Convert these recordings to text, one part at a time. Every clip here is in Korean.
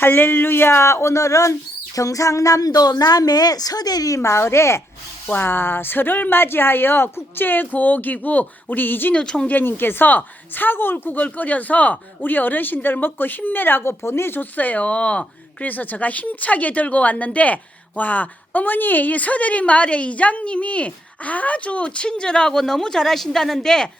할렐루야. 오늘은 경상남도 남해 서대리 마을에 와 설을 맞이하여 국제구호기구 우리 이진우 총재님께서 사골국을 끓여서 우리 어르신들 먹고 힘내라고 보내줬어요. 그래서 제가 힘차게 들고 왔는데 와 어머니 이 서대리 마을의 이장님이 아주 친절하고 너무 잘하신다는데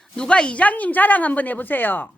누가 이장님 자랑 한번 해보세요.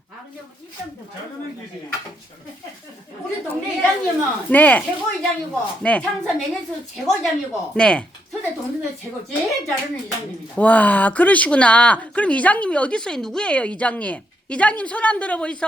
이장님은 네. 최고 이장이고 네. 창사 매니저 최고 이장이고 네. 서대 동네에서 최고 제일 잘하는 이장님이다. 와 그러시구나. 그럼 이장님이 어디 있어요? 누구예요, 이장님? 이장님 손 한번 들어 보이소.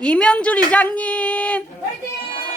이명줄 이장님.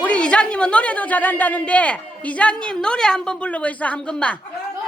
우리 이장님은 노래도 잘한다는데 이장님 노래 한번 불러 보이소 한 것만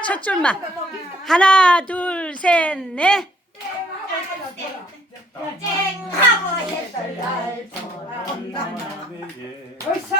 첫 줄만 하나 둘 셋 넷. 벌써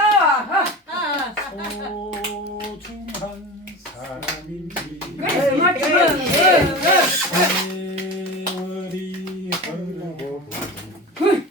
소중한 사람인지. 세월이 흐르고 보니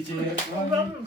이제 같아요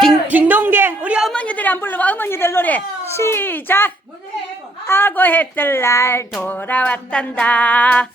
딩, 딩동댕 우리 어머니들 안 불러봐. 어머니들 노래. 시작. 하고 했던 날 돌아왔단다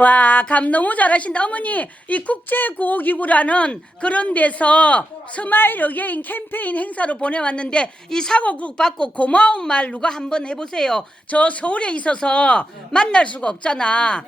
와, 감 너무 잘하신다. 어머니, 이 국제구호기구라는 그런 데서 스마일 어게인 캠페인 행사로 보내왔는데 이 사고국 받고 고마운 말 누가 한번 해보세요. 저 서울에 있어서 만날 수가 없잖아.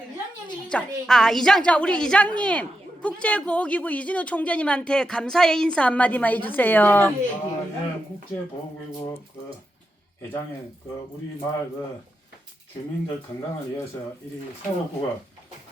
자, 아, 이장, 자, 우리 이장님. 국제구호기구 이진우 총재님한테 감사의 인사 한마디만 해주세요. 아, 예, 국제보호기구 그 회장에 그 우리 마을 그 주민들 건강을 위해서 이리 사고구가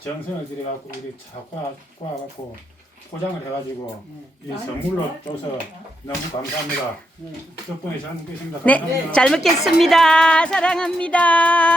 정성을 들여갖고 이리 차과 꽈갖고 포장을 해가지고 이 선물로 줘서 너무 감사합니다. 덕분에 잘 먹겠습니다. 감사합니다. 네, 잘 먹겠습니다. 사랑합니다.